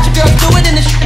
what you girls it in the street.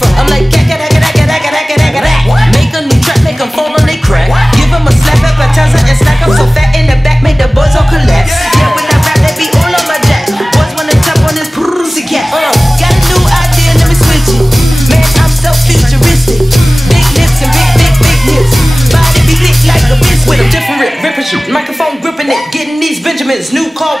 Microphone gripping it, getting these Benjamins. New car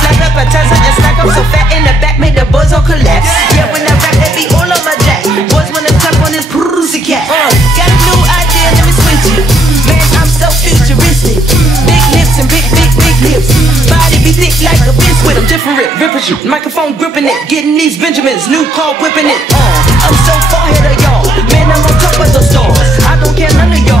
ripping shit. Microphone gripping it, getting these Benjamins, new car whipping it. Uh, I'm so far ahead of y'all, man, I'm on top of the stars. I don't care none of y'all,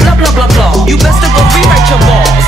blah blah blah blah. You best to go rewrite your balls.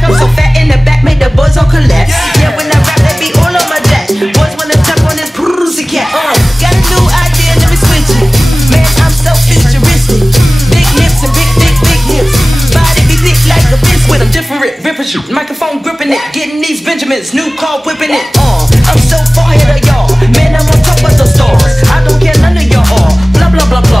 grippers, microphone gripping it, getting these Benjamins, new car whipping it. Uh, I'm so far ahead of y'all, man, I'm on top of the stars. I don't care none of y'all, blah blah blah blah.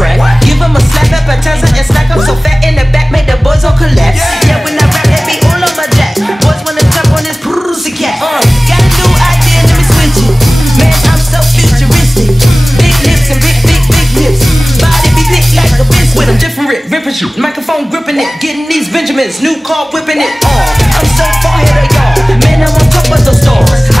spirit ripping it, Microphone gripping it, getting these Benjamins. New car whipping it. Oh, I'm so far ahead of y'all. Man, I'm on top of the stars.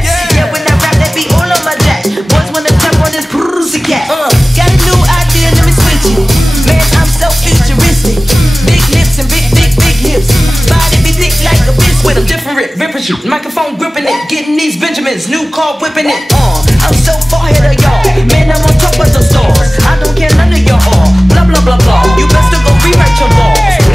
Yeah. when I rap, that be all on my deck. Boys wanna jump on this prusikat. Uh. Got a new idea, let me switch you. Man, I'm so futuristic. Big lips and big, big, big hips. Body be thick like a bitch with a different rip. Shoot, microphone gripping it. Getting these Benjamins, new car whipping it. Uh, I'm so far ahead of y'all.